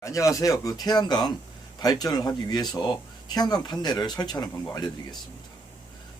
안녕하세요. 그 태양광 발전을 하기 위해서 태양광 판넬을 설치하는 방법 알려드리겠습니다.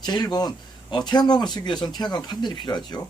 제 1번 어, 태양광을 쓰기 위해서는 태양광 판넬이 필요하죠.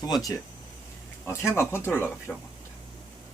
두 번째 어, 태양광 컨트롤러가 필요합니다.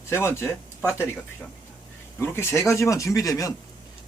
세 번째 배터리가 필요합니다. 이렇게 세 가지만 준비되면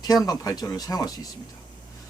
태양광 발전을 사용할 수 있습니다.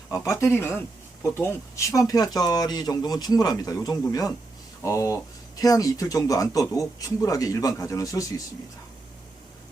아, 배터리는 보통 10A짜리 정도면 충분합니다. 이 정도면 어, 태양이 이틀 정도 안 떠도 충분하게 일반 가전을 쓸 수 있습니다.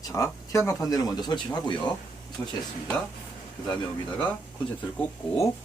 자, 태양광 판넬을 먼저 설치를 하고요. 설치했습니다. 그 다음에 여기다가 콘센트를 꽂고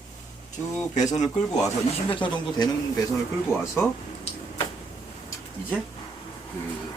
쭉 배선을 끌고 와서 20m 정도 되는 배선을 끌고 와서 이제 그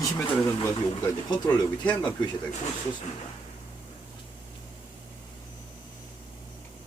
20m 배선 들어와서 여기다 이제 컨트롤 여기 태양광 표시에다 꽂습니다.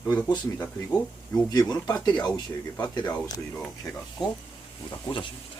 여기다 꽂습니다. 그리고 여기에 보면 배터리 아웃이에요. 여기 배터리 아웃을 이렇게 해갖고 여기다 꽂아줍니다.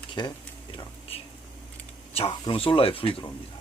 이렇게 이렇게. 자, 그러면 솔라에 불이 들어옵니다.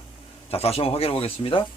자, 다시 한번 확인해 보겠습니다.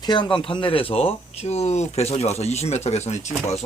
태양광 판넬에서 쭉 배선이 와서 20m 배선이 쭉 와서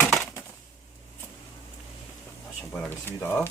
다시 한번 하겠습니다.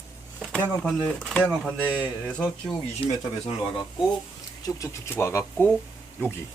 태양광 판넬, 태양광 판넬에서 쭉 20m 배선을 와갖고 쭉쭉쭉쭉 와갖고 여기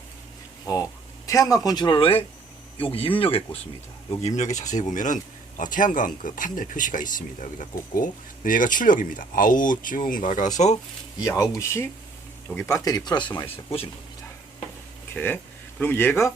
어 태양광 컨트롤러에 여기 입력에 꽂습니다. 여기 입력에 자세히 보면은 아, 태양광 그 판넬 표시가 있습니다. 여기다 꽂고 얘가 출력입니다. 아웃 쭉 나가서 이 아웃이 여기 배터리 플러스 마이너스에 꽂은 겁니다. 이렇게 그러면 얘가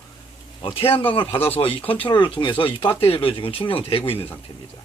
어, 태양광을 받아서 이 컨트롤러를 통해서 이 배터리로 지금 충전되고 있는 상태입니다.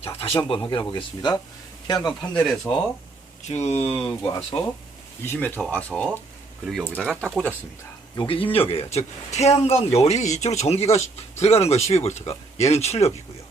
자 다시 한번 확인해 보겠습니다. 태양광 판넬에서 쭉 와서 20m 와서 그리고 여기다가 딱 꽂았습니다. 요게 입력이에요. 즉 태양광 열이 이쪽으로 전기가 시- 들어가는 거예요. 12V가. 얘는 출력이고요.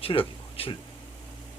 출력이고 출력.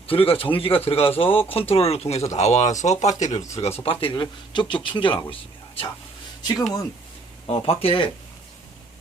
들어가 전기가 들어가서 컨트롤을 통해서 나와서 배터리로 들어가서 배터리를 쭉쭉 충전하고 있습니다. 자, 지금은 어, 밖에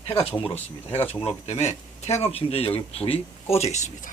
해가 저물었습니다. 해가 저물었기 때문에 태양광 충전이 여기 불이 꺼져 있습니다.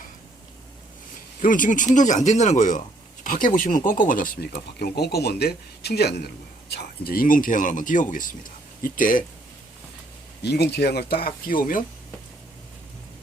그러면 지금 충전이 안 된다는 거예요. 밖에 보시면 껌껌하지 않습니까? 밖에 보면 껌껌한데 충전이 안 된다는 거예요. 자, 이제 인공 태양을 한번 띄워보겠습니다. 이때 인공 태양을 딱 띄우면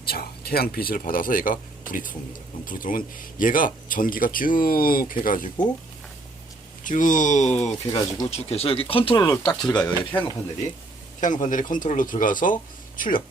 자, 태양빛을 받아서 얘가 불이 들어옵니다. 그럼 불이 들어오면 얘가 전기가 쭉 해가지고 쭉 해가지고 쭉 해서 여기 컨트롤러 딱 들어가요. 태양광 판넬이. 태양광 판넬이 컨트롤러 들어가서 출력.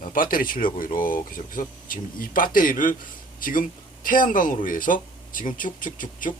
어, 배터리 출력을 이렇게 해서 지금 이 배터리를 지금 태양광으로 해서 지금 쭉쭉쭉쭉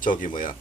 저기 뭐야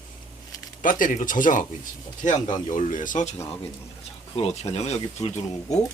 배터리로 저장하고 있습니다. 태양광 해서 저장하고 있는 겁니다. 자, 그걸 어떻게 하냐면 여기 불 들어오고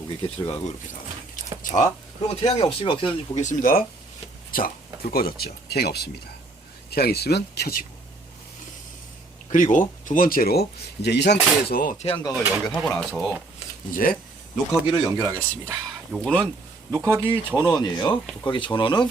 여기 이렇게 들어가고 이렇게 나갑니다. 자, 그러면 태양이 없으면 어떻게 되는지 보겠습니다. 자, 불 꺼졌죠. 태양이 없습니다. 태양이 있으면 켜지고. 그리고 두 번째로 이제 이 상태에서 태양광을 연결하고 나서 이제 녹화기를 연결하겠습니다. 요거는 녹화기 전원이에요. 녹화기 전원은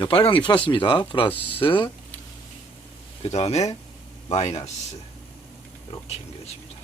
이 빨강이 플러스입니다. 플러스 그 다음에 마이너스 이렇게 연결해집니다.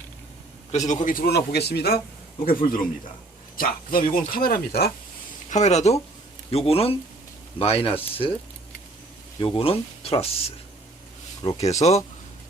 그래서 녹화기 들어오나 보겠습니다. 이렇게 불 들어옵니다. 자, 그 다음 이거는 카메라입니다. 카메라도 요거는 마이너스 요거는 플러스 그렇게 해서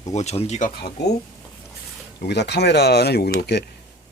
요건 전기가 가고 여기다 카메라는 여기 이렇게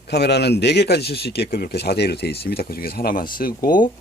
카메라는 4개까지 쓸 수 있게끔 이렇게 4대1로 되어 있습니다. 그 중에서 하나만 쓰고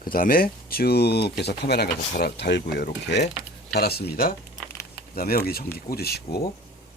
그 다음에 쭉 해서 카메라가 달, 달고요. 이렇게 달았습니다. 그 다음에 여기 전기 꽂으시고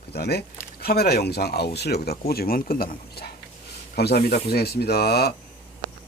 그 다음에 카메라 영상 아웃을 여기다 꽂으면 끝나는 겁니다. 감사합니다. 고생했습니다.